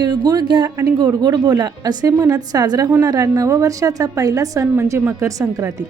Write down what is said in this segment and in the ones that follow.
तिळगुळ घ्या आणि गोड गोड बोला असे म्हणत साजरा होणारा नववर्षाचा पहिला सण म्हणजे मकर संक्रांती.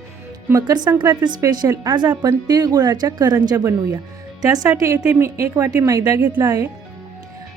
मकर संक्रांती स्पेशल आज आपण तिळगुळाच्या करंज्या बनवूया. त्यासाठी येथे मी एक वाटी मैदा घेतला आहे.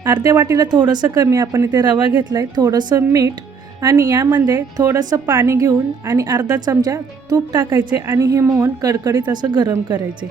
अर्ध्या वाटीला थोडंसं कमी आपण इथे रवा घेतला आहे थोडंसं मीठ आणि यामध्ये थोडंसं पाणी घेऊन आणि अर्धा चमचा तूप टाकायचे आणि हे मोहन कडकडीत असं गरम करायचे.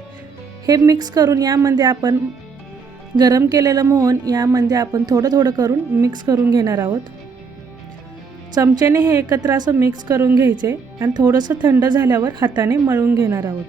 हे मिक्स करून यामध्ये आपण गरम केलेलं मोहन यामध्ये आपण थोडं थोडं करून मिक्स करून घेणार आहोत. चमच्याने हे एकत्र असं मिक्स करून घ्यायचे आणि थोडंसं थंड झाल्यावर हाताने मळून घेणार आहोत.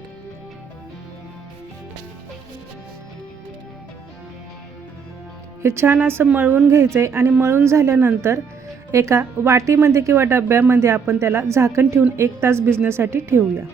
हे छान असं मळवून घ्यायचं आहे आणि मळून झाल्यानंतर एका वाटीमध्ये किंवा डब्यामध्ये आपण त्याला झाकण ठेवून एक तास भिजण्यासाठी ठेवूया.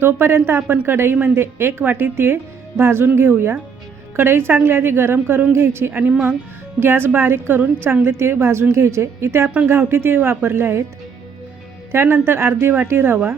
तोपर्यंत आपण कढईमध्ये एक वाटी तीळ भाजून घेऊया. कढई चांगली आधी गरम करून घ्यायची आणि मग गॅस बारीक करून चांगले तीळ भाजून घ्यायचे. इथे आपण गावठी तीळ वापरले आहेत. त्यानंतर अर्धी वाटी रवा.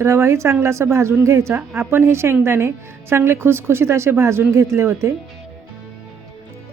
रवाही चांगला असा भाजून घ्यायचा. आपण हे शेंगदाणे चांगले खुसखुशीत असे भाजून घेतले होते.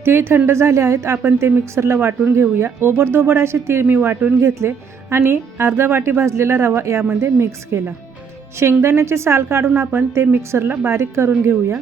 तीळ थंड झाले आहेत. आपण ते मिक्सरला वाटून घेऊया. ओबडधोबड असे तीळ मी वाटून घेतले आणि अर्धा वाटी भाजलेला रवा यामध्ये मिक्स केला. शेंगदाण्याचे साल काढून आपण ते मिक्सरला बारीक करून घेऊया.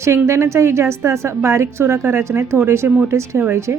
शेंगदाण्याचाही जास्त असा बारीक चुरा करायचा नाही थोडेसे मोठेच ठेवायचे.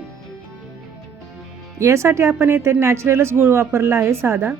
यासाठी आपण येथे नॅचरलच गुळ वापरला आहे साधा.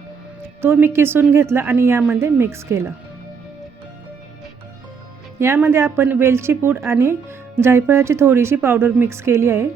तो मी किसून घेतला आणि यामध्ये मिक्स केला. यामध्ये आपण वेलची पूड आणि जायफळाची थोडीशी पावडर मिक्स केली आहे.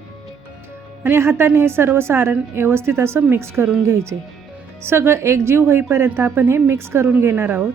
आणि हाताने हे सर्व सारण व्यवस्थित असं मिक्स करून घ्यायचे. सगळं एकजीव होईपर्यंत आपण हे मिक्स करून घेणार आहोत.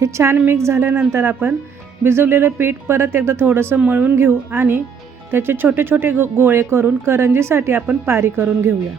हे छान मिक्स झाल्यानंतर आपण भिजवलेलं पीठ परत एकदा थोडंसं मळून घेऊ आणि त्याचे छोटे छोटे गो गोळे करून करंजीसाठी आपण पारी करून घेऊया.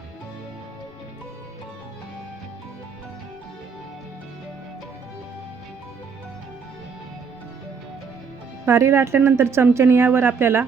पारी लाटल्यानंतर चमच्याने यावर आपल्याला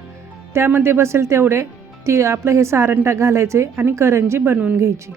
त्यामध्ये बसेल तेवढे ती आपलं हे सारंटा घालायचे आणि करंजी बनवून घ्यायची.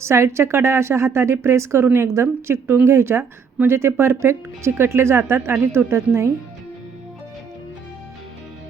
साईडच्या कडा अशा हाताने प्रेस करून एकदम चिकटून घ्यायच्या. म्हणजे ते परफेक्ट चिकटले जातात आणि तुटत नाही.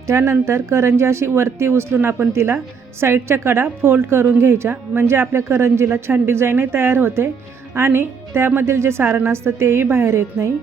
त्यानंतर करंजी अशी वरती उचलून आपण तिला साईडच्या कडा फोल्ड करून घ्यायच्या. म्हणजे आपल्या करंजीला छान डिझाईनही तयार होते आणि त्यामधील जे सारण असतं तेही बाहेर येत नाही.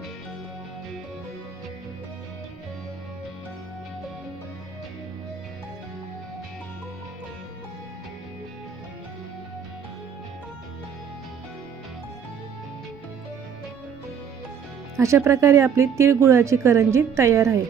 अशा प्रकारे आपली तिळगुळाची करंजी तयार आहे.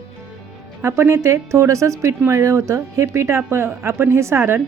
आपण येथे थोडंसंच पीठ मळलं होतं. हे पीठ आप आपण हे सारण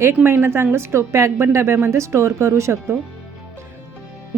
एक महिना चांगलं स्टो पॅक पण डब्यामध्ये स्टोअर करू शकतो.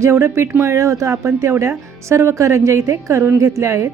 जेवढं पीठ मळलं होतं आपण तेवढ्या सर्व करंज्या इथे करून घेतल्या आहेत.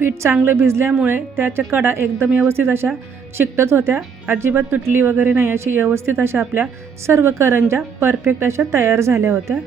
पीठ चांगलं भिजल्यामुळे त्याच्या कडा एकदम व्यवस्थित अशा चिकटत होत्या. अजिबात तुटली वगैरे नाही अशी व्यवस्थित अशा आपल्या सर्व करंज्या परफेक्ट अशा तयार झाल्या होत्या.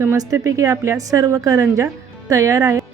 तर मस्तपैकी आपल्या सर्व करंज्या तयार आहेत.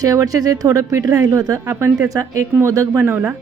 शेवटचे जे थोडं पीठ राहिलं होतं आपण त्याचा एक मोदक बनवला.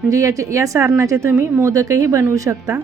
म्हणजे याचे या सारणाचे तुम्ही मोदकही बनवू शकता.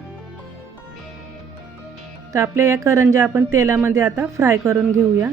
तर आपल्या या करंज्या आपण तेलामध्ये आता फ्राय करून घेऊया.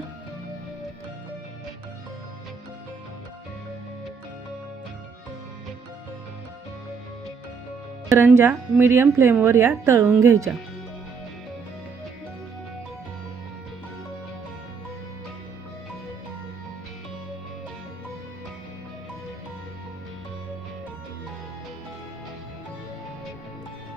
करंजा मीडियम फ्लेमवर या तळून घ्यायच्या.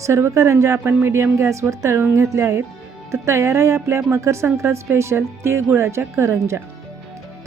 सर्व करंज्या आपण मीडियम गॅसवर तळून घेतल्या आहेत. तर तयार आहे आपल्या मकर संक्रांत स्पेशल तिळगुळाच्या करंज्या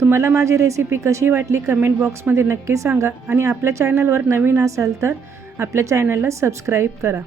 तुम्हाला माझी रेसिपी कशी वाटली कमेंट बॉक्समध्ये नक्की सांगा आणि आपल्या चॅनलवर नवीन असाल तर आपल्या चॅनलला सबस्क्राईब करा.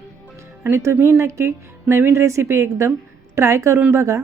आणि तुम्ही नक्की नवीन रेसिपी एकदम ट्राय करून बघा.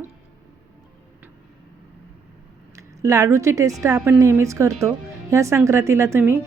लाडूची टेस्ट आपण नेहमीच करतो. ह्या संक्रांतीला तुम्ही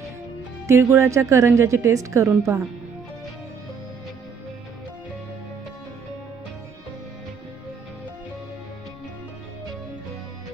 तिळगुळाच्या करंजाची टेस्ट करून पहा.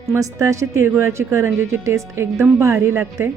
मस्त अशी तिळगुळाची करंजीची टेस्ट एकदम भारी लागते.